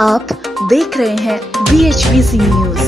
आप देख रहे हैं B H news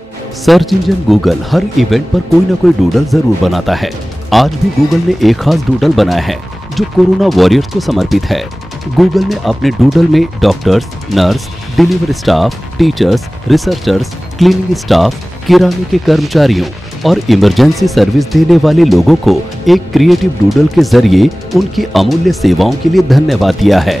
search engine Google हर इवेंट पर कोई ना कोई डूडल ज़रूर बनाता है। आज भी गूगल ने एक खास डूडल बनाया है, जो कोरोना वॉरियर्स को समर्पित है। गूगल ने अपने डूडल में doctors nurse delivery staff teachers researchers cleaning staff किराने के कर्मचारियों और इमरजेंसी सर्विस देने वाले लोगों को एक क्रिएटिव डूडल के ज़रिए उनकी अमूल्य सेवाओं के लिए धन्यवाद दिया है।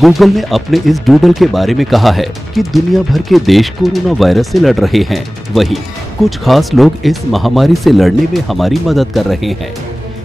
गूगल ने अपने इस डूडल के बारे में कहा है कि दुनिया भर के देश कोरोना वायरस से लड़ रहे हैं। वहीं, कुछ खास लोग इस महामारी से लड़ने में हमारी मदद कर रहे हैं।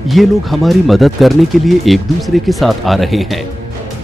ये लोग हमारी मदद करने के लिए एक दूसरे के साथ आ रहे हैं।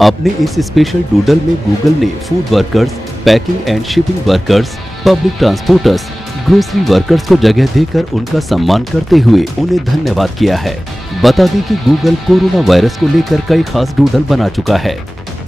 अपने इस स्पेशल डूडल में गूगल ने food workers packing and shipping workers public transporters grocery workers को जगह देकर उनका सम्मान करते हुए उन्हें धन्यवाद किया है। बता दें कि गूगल कोरोना वायरस को लेकर कई खास डूडल बना चुका है।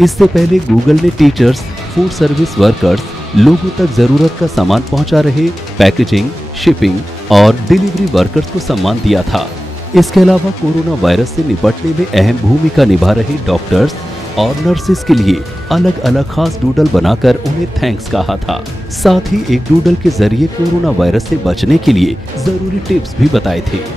इससे पहले गूगल ने टीचर्स फ़ूड सर्विस वर्कर्स लोगों तक ज़रूरत का सामान पहुँचा रहे पैकेजिंग शिपिंग और डिलीवरी वर्कर्स को सम्मान दिया था। इसके अलावा कोरोना वायरस से निपटने में अहम भूमिका निभा रहे डॉक्टर्स और नर्सेस के लिए अलग अलग खास डूडल बनाकर उन्हें थैंक्स कहा था। साथ ही एक डूडल के ज़रिए कोरोना वायरस से बचने के लिए ज़रूरी टिप्स भी बताए थे।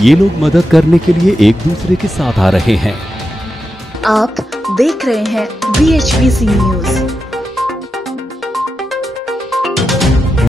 ये लोग मदद करने के लिए एक दूसरे के साथ आ रहे हैं। आप देख रहे हैं बी एच न्यूज़